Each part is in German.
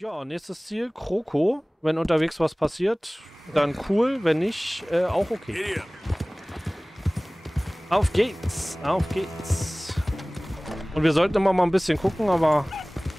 Ja, nächstes Ziel, Kroko. Wenn unterwegs was passiert, dann cool. Wenn nicht, äh, auch okay. Auf geht's, auf geht's. Und wir sollten immer mal ein bisschen gucken, aber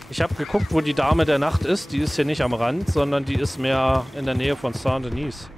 ich habe geguckt, wo die Dame der Nacht ist. Die ist hier nicht am Rand, sondern die ist mehr in der Nähe von Saint-Denis.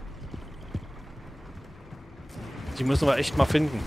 Die müssen wir echt mal finden.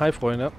Hi, Freunde.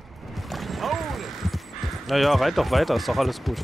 Naja, reit doch weiter, ist doch alles gut.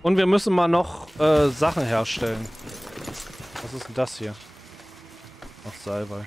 Und wir müssen mal noch äh, Sachen herstellen. Was ist denn das hier? Ach, Salbei.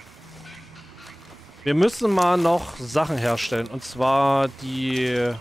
Wir müssen mal noch Sachen herstellen. Und zwar die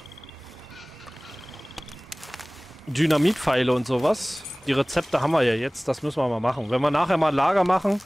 Dynamitpfeile und sowas. Die Rezepte haben wir ja jetzt. Das müssen wir mal machen. Wenn wir nachher mal ein Lager machen,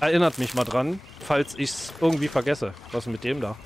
erinnert mich mal dran, falls ich es irgendwie vergesse. Was mit dem da?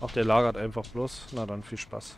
Ach, der lagert einfach bloß. Na dann, viel Spaß.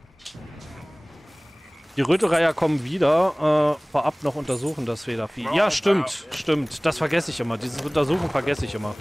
Die Rötereier kommen wieder. Äh, vorab noch untersuchen das Federvieh. Ja, stimmt. Stimmt. Das vergesse ich immer. Dieses Untersuchen vergesse ich immer.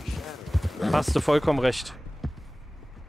Hast du vollkommen recht.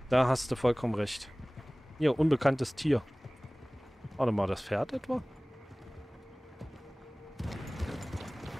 Da hast du vollkommen recht. Hier, unbekanntes Tier. Warte mal, das Pferd etwa?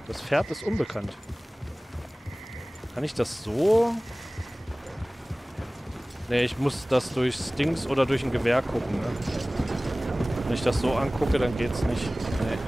Das Pferd ist unbekannt. Kann ich das so? Ne, ich muss das durchs Dings oder durch ein Gewehr gucken, ne? Wenn ich das so angucke, dann geht's nicht. Nee.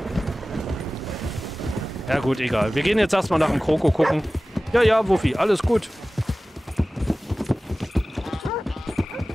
Ja gut, egal. Wir gehen jetzt erstmal nach dem Kroko gucken. Ja, ja, Wuffi, alles gut.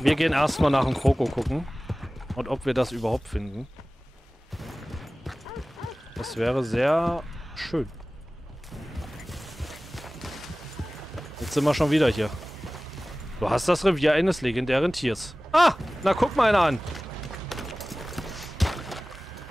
Wir gehen erstmal nach dem Kroko gucken. Und ob wir das überhaupt finden. Das wäre sehr schön. Jetzt sind wir schon wieder hier. Du hast das Revier eines legendären Tiers. Ah, na guck mal einer an.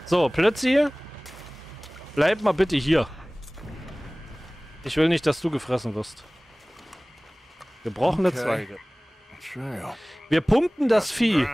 So, Plötzi. Bleib mal bitte hier. Ich will nicht, dass du gefressen wirst. Gebrochene okay. Zweige. Wir pumpen das Vieh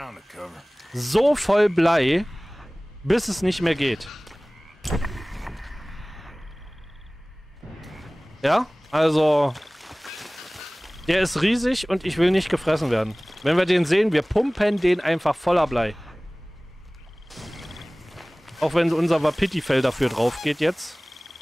so voll Blei, bis es nicht mehr geht. Ja, also der ist riesig und ich will nicht gefressen werden. Wenn wir den sehen, wir pumpen den einfach voller Blei. Auch wenn unser Wapiti-Fell dafür drauf geht jetzt.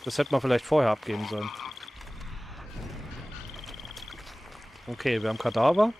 Das hätte man vielleicht vorher abgeben sollen. Okay, wir haben Kadaver.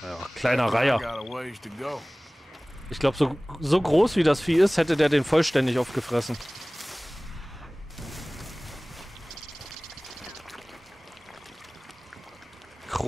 Ja, kleiner Reiher. Ich glaube, so, so groß wie das Vieh ist, hätte der den vollständig aufgefressen.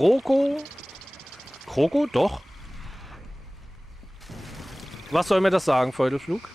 Kroko? Kroko? Doch. Was soll mir das sagen, Feudelflug?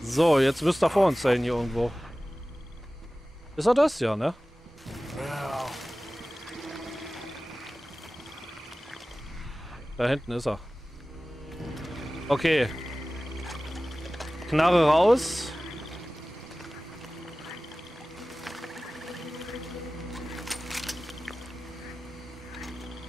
So, jetzt müsste er vor uns sein hier irgendwo. Ist er das? Ja, ne? Da hinten ist er. Okay. Knarre raus.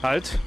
Halt.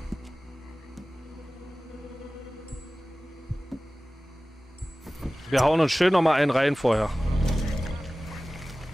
Wir hauen uns schön nochmal einen rein vorher.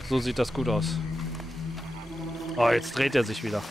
So sieht das gut aus. Oh, jetzt dreht er sich wieder.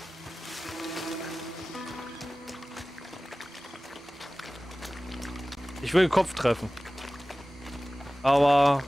Ich will den Kopf treffen. Aber...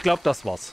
Ich glaube, das war's.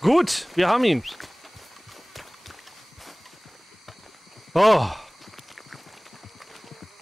Gut, wir haben ihn. Oh.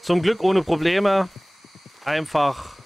Zum Glück ohne Probleme. Einfach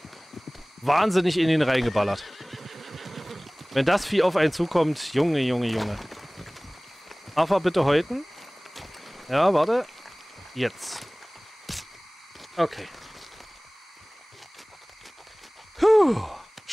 wahnsinnig in ihn reingeballert. Wenn das Vieh auf einen zukommt, Junge, Junge, Junge. Aber bitte häuten. Ja, warte. Jetzt. Okay.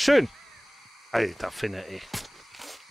Schön. Alter Finne, ey.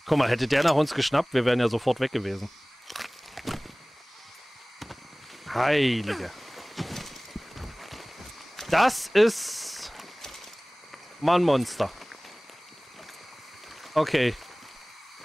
Guck mal, hätte der nach uns geschnappt, wir wären ja sofort weg gewesen. Heilige. Das ist Mann, Monster. Okay.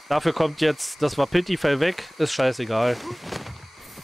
Dafür kommt jetzt das Wapiti-Fell weg. Ist scheißegal.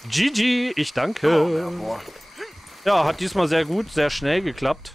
GG, ich danke. Boah. Ja, hat diesmal sehr gut, sehr schnell geklappt.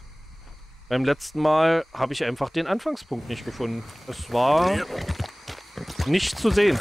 Beim letzten Mal habe ich einfach den Anfangspunkt nicht gefunden. Es war nicht zu sehen.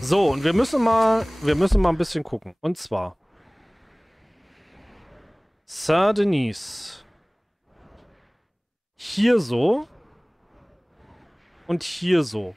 So, und wir müssen mal, wir müssen mal ein bisschen gucken. Und zwar Saint-Denis. Hier so und hier so.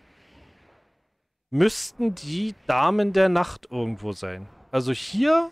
Müssten die Damen der Nacht irgendwo sein. Also hier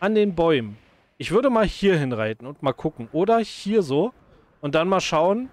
an den Bäumen. Ich würde mal hier hinreiten und mal gucken. Oder hier so. Und dann mal schauen,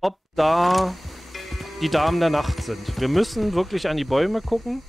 ob da die Damen der Nacht sind. Wir müssen wirklich an die Bäume gucken.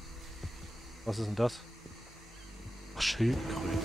Was ist denn das? Ach, Schildkröten.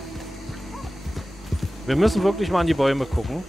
Wir müssen wirklich mal an die Bäume gucken.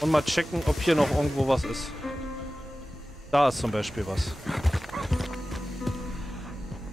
Und mal checken, ob hier noch irgendwo was ist. Da ist zum Beispiel was.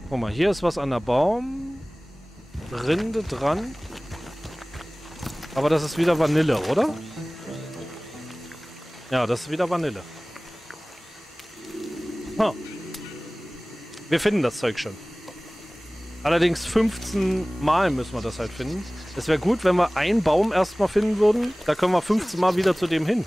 Guck mal, hier ist was an der Baumrinde dran. Aber das ist wieder Vanille, oder? Ja, das ist wieder Vanille. Ha. Wir finden das Zeug schon. Allerdings 15 Mal müssen wir das halt finden. Es wäre gut, wenn wir einen Baum erstmal finden würden. Da können wir 15 Mal wieder zu dem hin.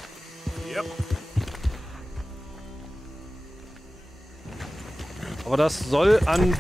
Yep. Aber das soll an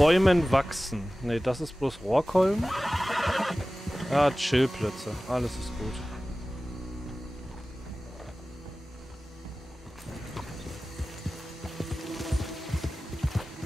Bäumen wachsen. Ne, das ist bloß Rohrkolben. Ja, Chillplätze. Alles ist gut.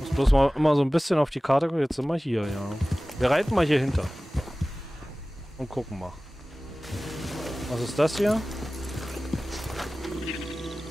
Muss bloß mal immer so ein bisschen auf die Karte gucken. Jetzt sind wir hier, ja. Wir reiten mal hier hinter. Und gucken mal. Was ist das hier?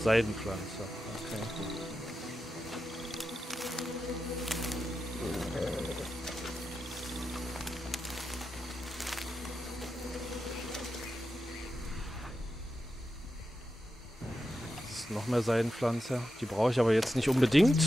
Seidenpflanze. Noch mehr Seidenpflanze. Die brauche ich aber jetzt nicht unbedingt.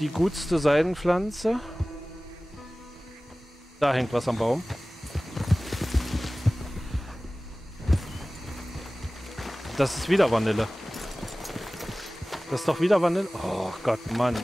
Die gutste Seidenpflanze. Da hängt was am Baum. Das ist wieder Vanille. Das ist doch wieder Vanille. Oh Gott, Mann, ey.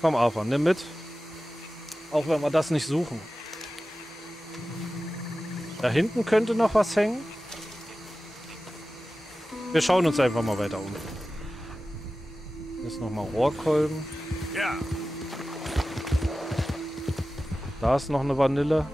Komm, Arthur, nimm mit. Auch wenn wir das nicht suchen. Da hinten könnte noch was hängen. Wir schauen uns einfach mal weiter um. Ist nochmal Rohrkolben. Ja. Da ist noch eine Vanille.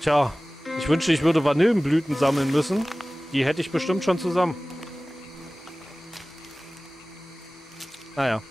Tja, ich wünschte, ich würde Vanillenblüten sammeln müssen. Die hätte ich bestimmt schon zusammen. Naja.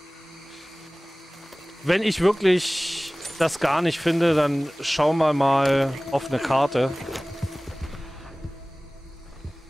Wenn ich wirklich das gar nicht finde, dann schauen wir mal auf eine Karte.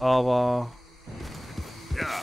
Aber Ja.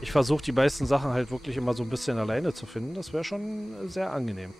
ich versuche die meisten Sachen halt wirklich immer so ein bisschen alleine zu finden. Das wäre schon sehr angenehm.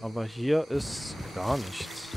Aber hier ist gar nichts.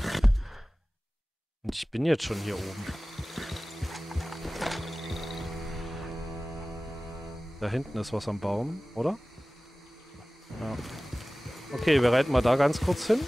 Und ich bin jetzt schon hier oben. Da hinten ist was am Baum, oder? Ja. Okay, wir reiten mal da ganz kurz hin.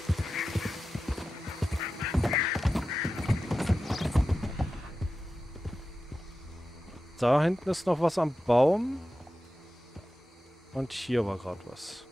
Da hinten ist noch was am Baum. Und hier war gerade was.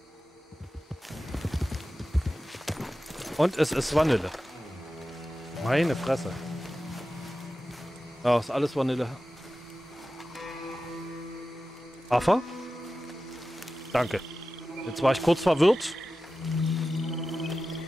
Und es ist Vanille. Meine Fresse. Ja, ist alles Vanille. Affa? Danke. Jetzt war ich kurz verwirrt.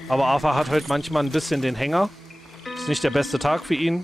Aber Arthur hat heute manchmal ein bisschen den Hänger. Ist nicht der beste Tag für ihn.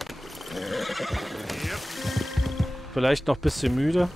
Vielleicht noch ein bisschen müde.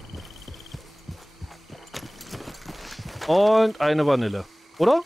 Und eine Vanille. Oder?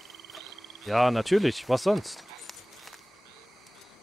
Ja, natürlich. Was sonst?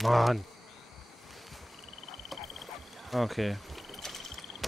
Mann. Okay.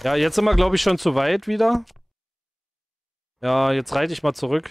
Ja, jetzt sind wir, glaube ich, schon zu weit wieder. Ja, jetzt reite ich mal zurück.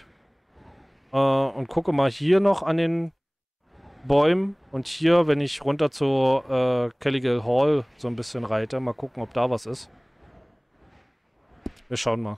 Äh, und gucke mal hier noch an den Bäumen. Und hier, wenn ich runter zur äh, Kelligal Hall so ein bisschen reite, mal gucken, ob da was ist. Wir schauen mal.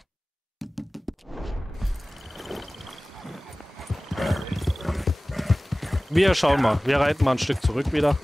Wir schauen mal. Wir reiten mal ein Stück zurück wieder.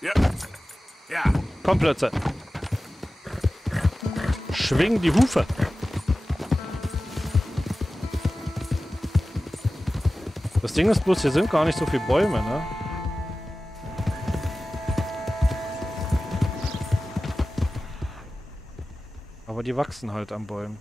Ja. Ja. Komm, Plötze. Schwing die Hufe. Das Ding ist bloß, hier sind gar nicht so viele Bäume, ne? Aber die wachsen halt an Bäumen.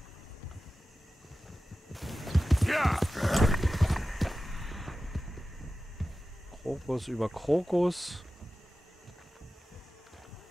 Ja! Krokus über Krokus.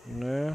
Nö.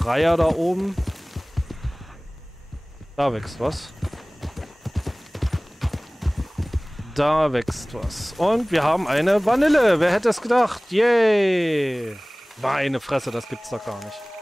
Reiher da oben. Da wächst was. Da wächst was. Und wir haben eine Vanille. Wer hätte es gedacht? Yay! Meine Fresse, das gibt's doch gar nicht.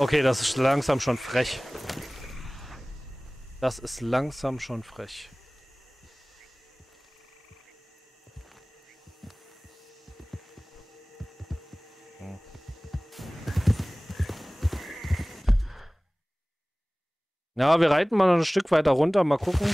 Okay, das ist langsam schon frech. Das ist langsam schon frech. Ja, wir reiten mal noch ein Stück weiter runter, mal gucken.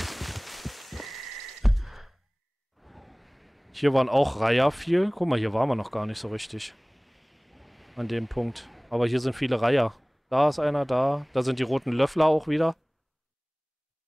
Hier waren auch Reiher viel. Guck mal, hier waren wir noch gar nicht so richtig. An dem Punkt. Aber hier sind viele Reiher. Da ist einer, da. Da sind die roten Löffler auch wieder.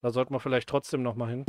Da sollten wir vielleicht trotzdem nochmal hin.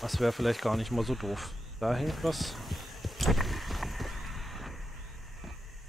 Das wäre vielleicht gar nicht mal so doof. Da hängt was.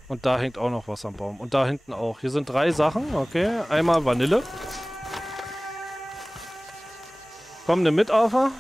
Und da hängt auch noch was am Baum. Und da hinten auch. Hier sind drei Sachen. Okay. Einmal Vanille. Komm, eine mit, Alpha.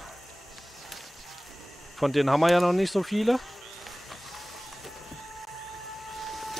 Von denen haben wir ja noch nicht so viele.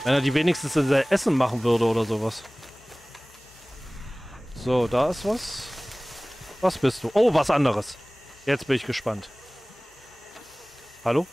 Wenn er die wenigstens in sein Essen machen würde oder sowas. So, da ist was. Was bist du? Oh, was anderes. Jetzt bin ich gespannt. Hallo?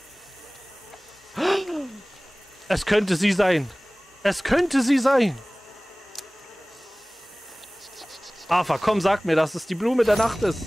Es könnte sie sein. Es könnte sie sein. Arthur, komm, sag mir, dass es die Blume der Nacht ist.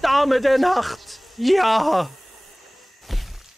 Dame der Nacht. Ja.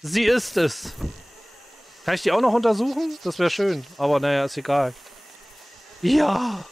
Sie ist es. Kann ich die auch noch untersuchen? Das wäre schön. Aber naja, ist egal. Ja.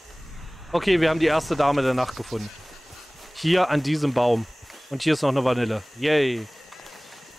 Okay, wir haben die erste Dame der Nacht gefunden. Hier an diesem Baum. Und hier ist noch eine Vanille. Yay.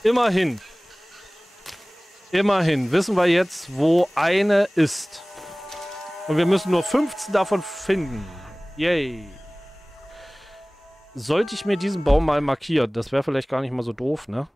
Immerhin. Immerhin wissen wir jetzt, wo eine ist. Und wir müssen nur 15 davon finden. Yay. Sollte ich mir diesen Baum mal markieren? Das wäre vielleicht gar nicht mal so doof, ne?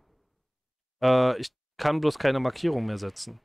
Äh, ich kann bloß keine Markierung mehr setzen.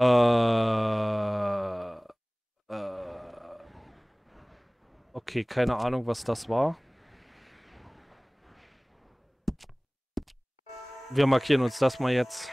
Äh, äh, okay, keine Ahnung, was das war. Wir markieren uns das mal jetzt.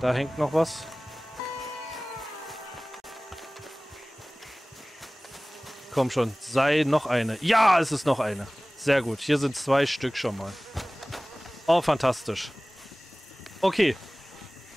Da hängt noch was. Komm schon, sei noch eine. Ja, es ist noch eine. Sehr gut, hier sind zwei Stück schon mal. Oh, fantastisch. Okay.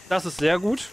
Das ist sehr gut.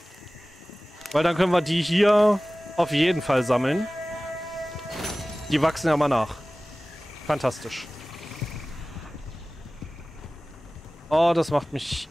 Weil dann können wir die hier auf jeden Fall sammeln. Die wachsen ja mal nach. Fantastisch. Oh, das macht mich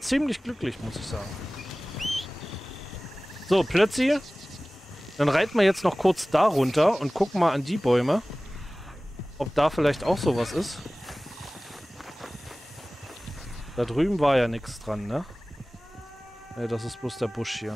ziemlich glücklich, muss ich sagen. So, plötzlich. Dann reiten wir jetzt noch kurz da runter und gucken mal an die Bäume. Ob da vielleicht auch sowas ist. Da drüben war ja nichts dran, ne? Ne, das ist bloß der Busch hier.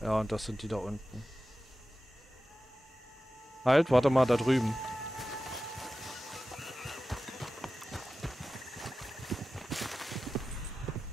Ja, und das sind die da unten. Halt, warte mal, da drüben.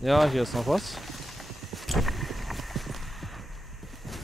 Ja, hier ist noch was.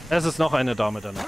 Es ist noch eine Dame der Nacht.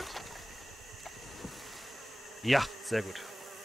Ja, sehr gut.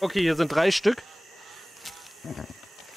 Okay, hier sind drei Stück.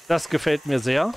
Das gefällt mir sehr.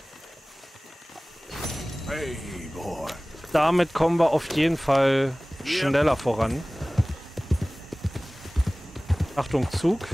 Damit kommen wir auf jeden Fall schneller voran. Achtung, Zug.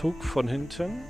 Zug von hinten.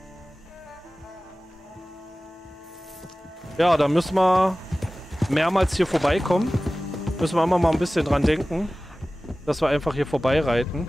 Ja, da müssen wir mehrmals hier vorbeikommen. Müssen wir immer mal ein bisschen dran denken, dass wir einfach hier vorbeireiten.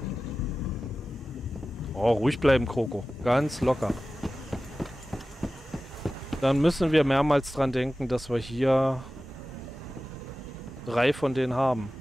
Oh, ruhig bleiben, Kroko. Ganz locker. Dann müssen wir mehrmals dran denken, dass wir hier drei von denen haben.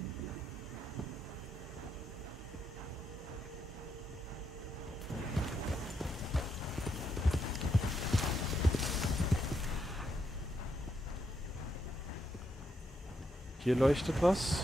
Hier leuchtet was.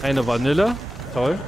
Eine Vanille. Toll.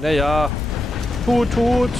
Naja. Tut, tut.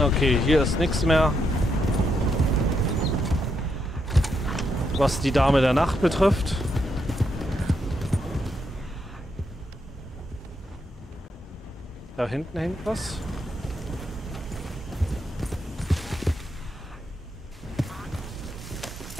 Okay, hier ist nichts mehr. Was die Dame der Nacht betrifft. Da hinten hängt was.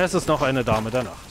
Es ist noch eine Dame der Nacht.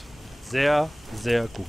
Sehr, sehr gut.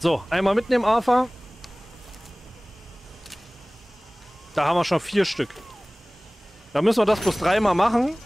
So, einmal mitnehmen, Arthur. Da haben wir schon vier Stück. Da müssen wir das bloß dreimal machen.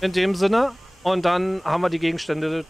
In dem Sinne. Und dann haben wir die Gegenstände...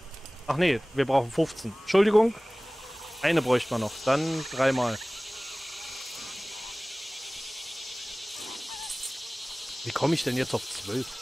Ach nee, wir brauchen 15. Entschuldigung. Eine bräuchte man noch. Dann dreimal. Wie komme ich denn jetzt auf 12?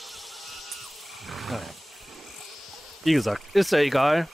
Naja. Wie gesagt, ist ja egal.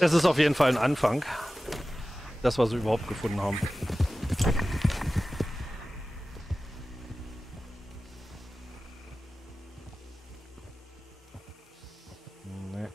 Es ist auf jeden Fall ein Anfang. Das, was wir überhaupt gefunden haben. Nee.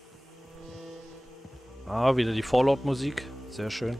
Ah, wieder die Fallout-Musik. Sehr schön.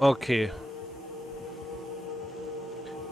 Okay.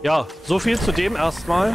Ja, so viel zu dem erstmal.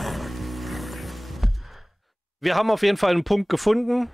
Wir haben auf jeden Fall einen Punkt gefunden.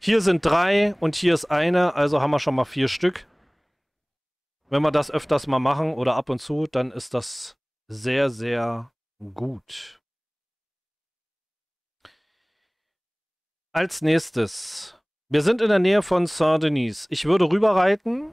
Hier sind drei und hier ist eine, also haben wir schon mal vier Stück. Wenn wir das öfters mal machen oder ab und zu, dann ist das sehr, sehr gut. Als nächstes. Wir sind in der Nähe von Saint-Denis. Ich würde rüberreiten.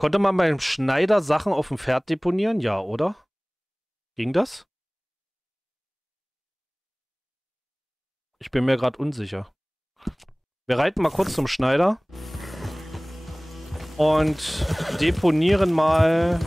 Konnte man beim Schneider Sachen auf dem Pferd deponieren? Ja, oder? Ging das? Ich bin mir gerade unsicher. Wir reiten mal kurz zum Schneider. Und deponieren mal...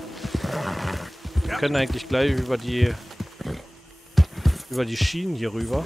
Wir können eigentlich gleich über die... über die Schienen hier rüber.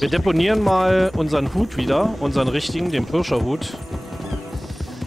Wir deponieren mal unseren Hut wieder. Unseren richtigen, den Pirscherhut.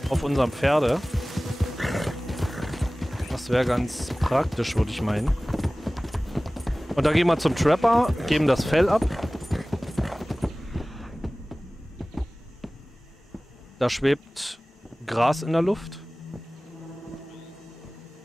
Auf unserem Pferde. Das wäre ganz praktisch, würde ich meinen. Und da gehen wir zum Trapper, geben das Fell ab. Da schwebt Gras in der Luft.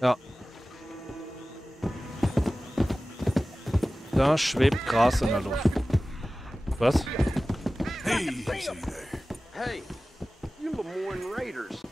Ja. Da schwebt Gras in der Luft. Was? Hey, Lemoyne Raiders,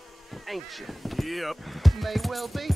ain't you? Yep. May well be.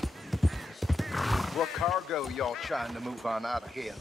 What cargo y'all trying to move on out of here?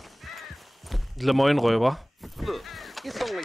Lemoyne-Räuber. Look, it's only.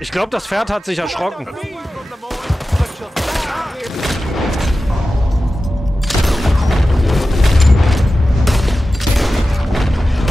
Ich glaube, das Pferd hat sich erschrocken.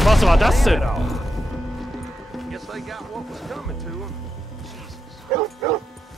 Was war das denn?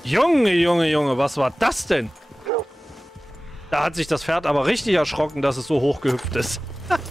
Junge, Junge, Junge, was war das denn? Da hat sich das Pferd aber richtig erschrocken, dass es so hoch gehüpft ist.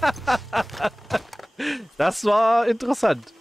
das war interessant.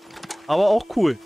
Aber auch cool.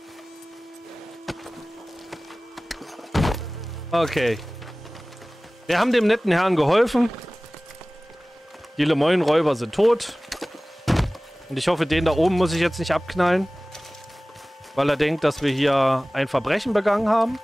Okay. Wir haben dem netten Herrn geholfen. Die Lemoyne-Räuber sind tot. Und ich hoffe, den da oben muss ich jetzt nicht abknallen. Weil er denkt, dass wir hier ein Verbrechen begangen haben.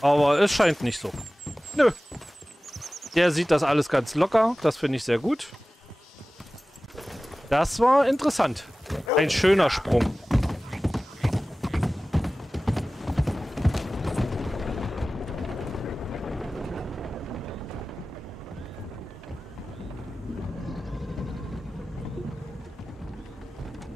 Aber es scheint nicht so. Nö. Der sieht das alles ganz locker. Das finde ich sehr gut. Das war interessant. Ein schöner Sprung.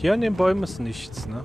Hier an den Bäumen ist nichts, ne?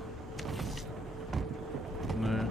Nö.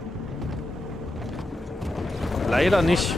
Leider nicht.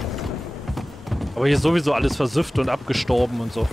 Aber hier ist sowieso alles versifft und abgestorben und so.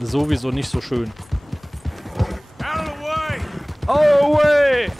Sowieso nicht so schön. Out of the way! Oh, way!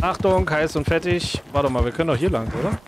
Achtung, heiß und fettig. Warte mal, wir können doch hier lang, oder?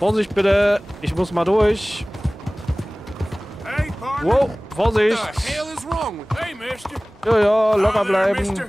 Vorsicht bitte, ich muss mal durch. Wow, Vorsicht. Ja, ja, locker bleiben.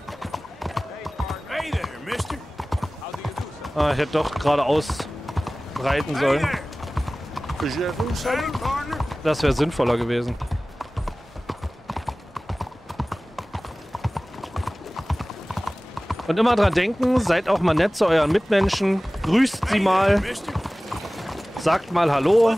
Ah, ich hätte doch geradeaus reiten sollen. Das wäre sinnvoller gewesen. Und immer dran denken, seid auch mal nett zu euren Mitmenschen. Grüßt sie Hey there, mal! Sagt mal Hallo.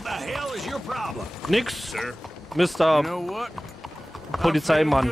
Nix, Sir, Mr. Polizeimann.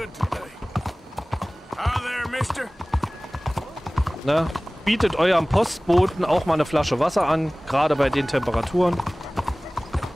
Ne? Bietet eurem Postboten auch mal eine Flasche Wasser an, gerade bei den Temperaturen.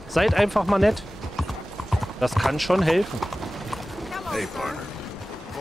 Seid einfach mal nett. Das kann schon helfen.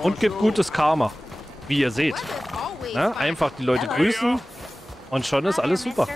Und gibt gutes Karma. Wie ihr seht. Ne? Einfach die Leute grüßen und schon ist alles super.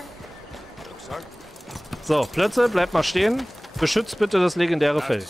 So, Plötze, bleibt mal stehen. Beschützt bitte das legendäre here.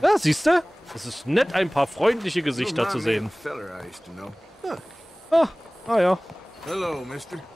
Ja, siehst du? Es ist nett, ein paar freundliche Gesichter zu sehen. Know. Ah ja.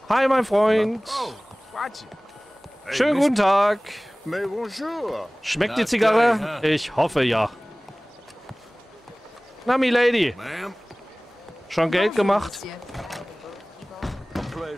Hi, mein Freund. Oh, Schönen guten Tag. Schmeckt die Zigarre? Ich hoffe ja. Na, Milady. Schon Geld gemacht?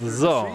So.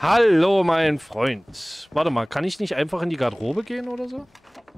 Hallo, mein Freund. Warte mal, kann ich nicht einfach in die Garderobe gehen oder so?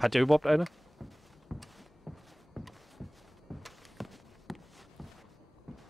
Hat der überhaupt eine?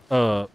Äh.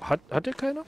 Hat, hat der keine?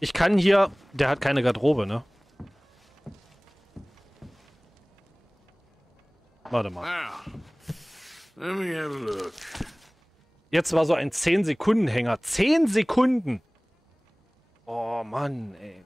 Ich kann hier... Der hat keine Garderobe, ne? Warte mal. now, let me have a look. Jetzt war so ein 10-Sekunden-Hänger. 10 Sekunden! Oh Mann, ey.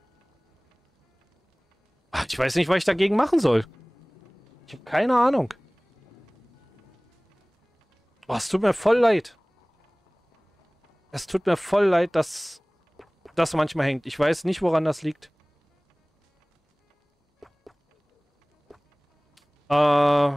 Ach, Ich weiß nicht, was ich dagegen machen soll. Ich habe keine Ahnung. Oh, es tut mir voll leid. Es tut mir voll leid, dass das manchmal hängt. Ich weiß nicht, woran das liegt. Äh,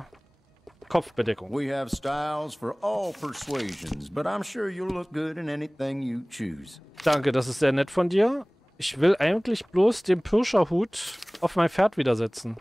Kopfbedeckung. We have styles for all persuasions, but I'm sure you'll look good in anything you choose. Danke, das ist sehr nett von dir. Ich will eigentlich bloß den Pirscherhut auf mein Pferd widersetzen.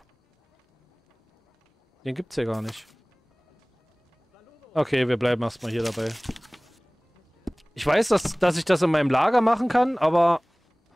Den gibt's hier gar nicht. Okay, wir bleiben erstmal hier dabei. Ich weiß, dass, dass ich das in meinem Lager machen kann, aber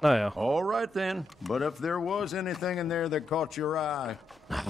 naja. All right then, but if there was anything in there that caught your eye,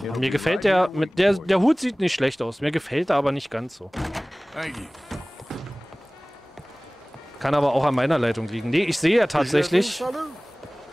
it'll Mir gefällt der, mit der, der Hut sieht nicht schlecht aus. Mir gefällt er aber nicht ganz so. Kann aber auch an meiner Leitung liegen. Nee, ich sehe ja tatsächlich,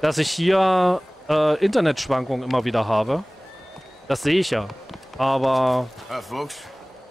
dass ich hier äh, Internetschwankungen immer wieder habe. Das sehe ich ja. Aber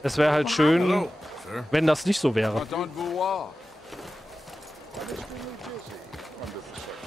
es wäre halt schön, wenn das nicht so wäre.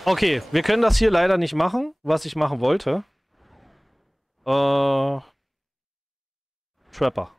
Okay, wir können das hier leider nicht machen, was ich machen wollte. Äh, Trapper.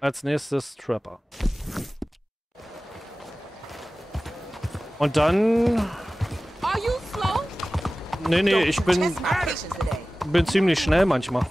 Als nächstes Trapper. Und dann... Are you slow? Nee, nee, ich bin, bin ziemlich schnell manchmal.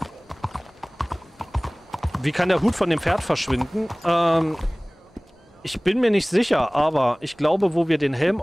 Wie kann der Hut von dem Pferd verschwinden? Ähm, ich bin mir nicht sicher, aber ich glaube, wo wir den Helm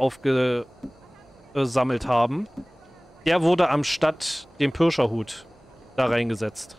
aufgesammelt haben, der wurde am Stadt dem Pirscherhut da reingesetzt.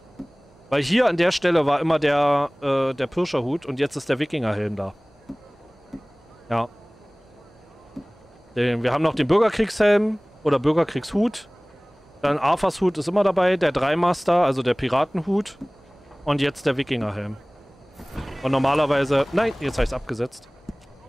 Weil hier an der Stelle war immer der, äh, der Pirscherhut und jetzt ist der Wikingerhelm da. Ja. Den, wir haben noch den Bürgerkriegshelm oder Bürgerkriegshut. Dann Arthas Hut ist immer dabei, der Dreimaster, also der Piratenhut. Und jetzt der Wikingerhelm. Und normalerweise... Nein, jetzt habe ich es abgesetzt.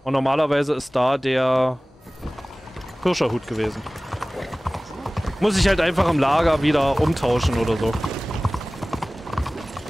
Und normalerweise ist da der Pirscherhut gewesen. Muss ich halt einfach im Lager wieder umtauschen oder so.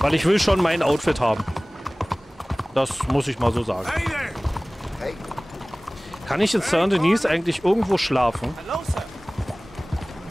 Weil ich will schon mein Outfit haben. Das muss ich mal so sagen. Kann ich in Saint-Denis eigentlich irgendwo schlafen?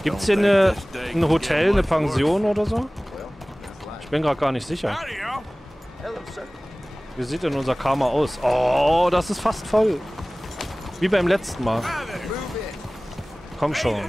Gibt es hier eine, ein Hotel, eine Pension oder so? Ich bin gerade gar nicht sicher. Wie sieht denn unser Karma aus? Oh, das ist fast voll. Wie beim letzten Mal. Komm schon.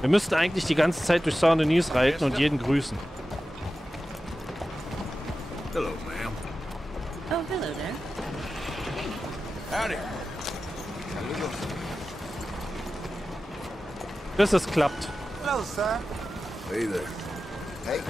Wir müssten eigentlich die ganze Zeit durch Saint-Denis reiten und jeden grüßen. Hello, ma'am. Oh, hello there. Howdy. Bis es klappt. Hello, sir. Hey there. Hey,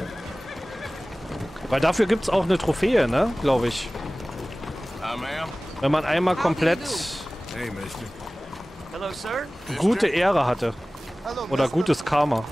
Weil dafür gibt es auch eine Trophäe, ne? Glaube ich. Hi, ma'am. Wenn man einmal komplett Hey, mister. Gute Ehre hatte. Oder gutes Karma.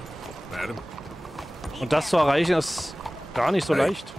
Und das zu erreichen ist gar nicht so leicht.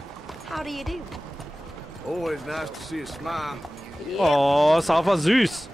Oh, ist aber süß.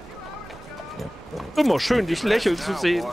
Immer schön, dich lächeln zu sehen.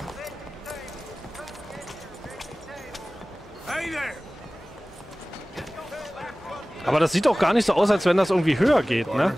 Aber das sieht doch gar nicht so aus, als wenn das irgendwie höher geht, ne?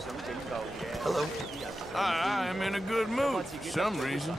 I, I am in a good mood for some reason.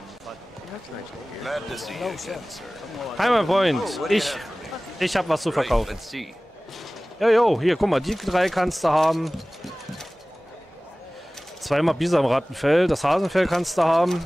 Glad to see you again, sir. Hi, mein Freund. Ich, ich habe was zu verkaufen. see. Jo, hier, guck mal, die drei kannst du haben. Zweimal Bisamrattenfell. Das Hasenfell kannst du haben.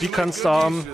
Die kannst du haben.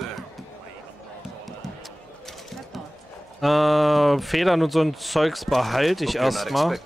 Äh, Federn und so ein Zeugs behalte ich erstmal.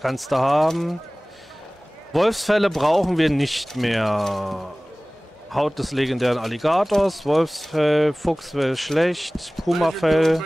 Kannst du haben. Wolfsfälle brauchen wir nicht mehr. Haut des legendären Alligators, Wolfsfell, Fuchsfell schlecht, Pumafell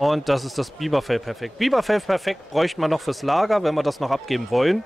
und das ist das Biberfell perfekt. Biberfell perfekt bräuchten wir noch fürs Lager, wenn wir das noch abgeben wollen.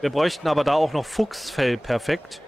Wir bräuchten aber da auch noch Fuchsfell perfekt.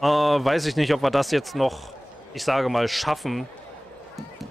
Äh, weiß ich nicht, ob wir das jetzt noch, ich sage mal, schaffen,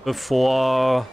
bevor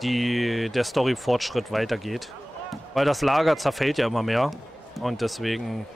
die, der Story-Fortschritt weitergeht. Weil das Lager zerfällt ja immer mehr. Und deswegen,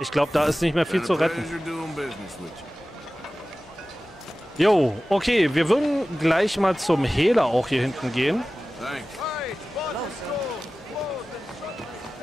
ich glaube, da ist nicht mehr viel zu retten. Jo, okay, wir würden gleich mal zum Hehler auch hier hinten gehen.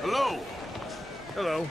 Hello. Hello.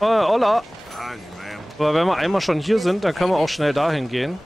hola. Äh, hola. Hi, ma'am. Aber wenn wir einmal schon hier sind, dann können wir auch schnell dahin gehen.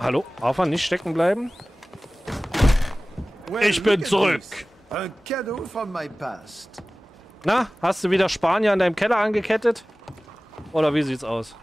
Hallo, Arthur, nicht stecken bleiben. Ich bin zurück. Na, hast du wieder Spanier an deinem Keller angekettet? Oder wie sieht's aus?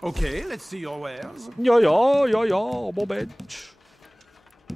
Okay, let's see your wares. Ja, ja, ja, ja, Moment.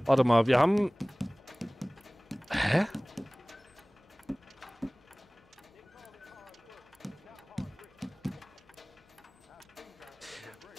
Warte mal, wir haben... Hä?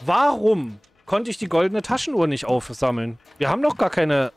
Warum konnte ich die goldene Taschenuhr nicht aufsammeln? Wir haben doch gar keine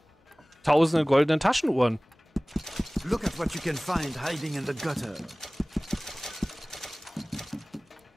tausende goldenen Taschenuhren. Look at what you can find hiding in the gutter.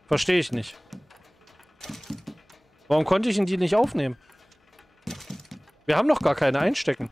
Verstehe ich nicht. Warum konnte ich denn die nicht aufnehmen? Wir haben doch gar keine einstecken.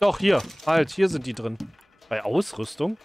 Doch, hier. Halt, hier sind die drin. Bei Ausrüstung?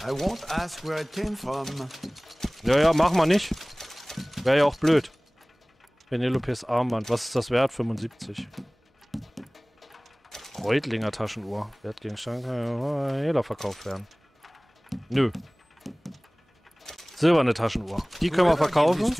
I won't ask where it came from. Ja, ja, mach mal nicht. Wäre ja auch blöd. Penelopes Armband. Was ist das wert? 75. Reutlinger Taschenuhr. Wertgegenstand kann ja Hehler verkauft werden. Nö. Silberne Taschenuhr. Die können wir verkaufen.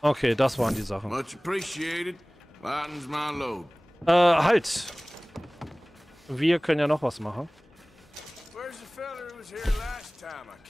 Okay, das waren die Sachen. Much appreciated. Lightens my load. Äh, halt. Wir können ja noch was machen.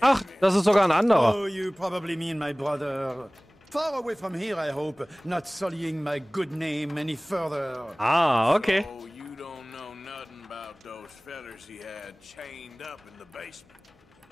Ach, das ist sogar ein anderer. Oh, you probably mean my brother. Far away from here, I hope, not sullying my good name any further. Ah, okay. Oh, you don't know nothing about those fellers he had chained up in the basement.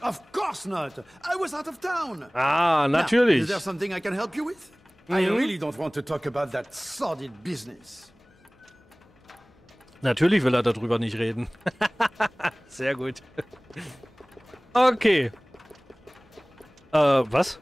Of course not. I was out of town. Ah, Now, is there something I can help you with? I really don't want to talk about that sordid business. Natürlich will er darüber nicht reden. Sehr gut. Okay. Äh, was?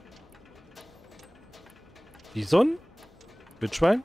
Bison? Wildschwein?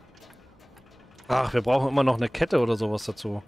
Ach, wir brauchen immer noch eine Kette oder sowas dazu.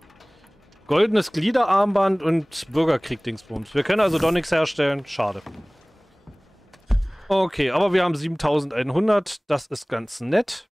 Goldenes Gliederarmband und Bürgerkrieg-Dingsbums. Wir können also doch nichts herstellen. Schade. Okay, aber wir haben 7100. Das ist ganz nett.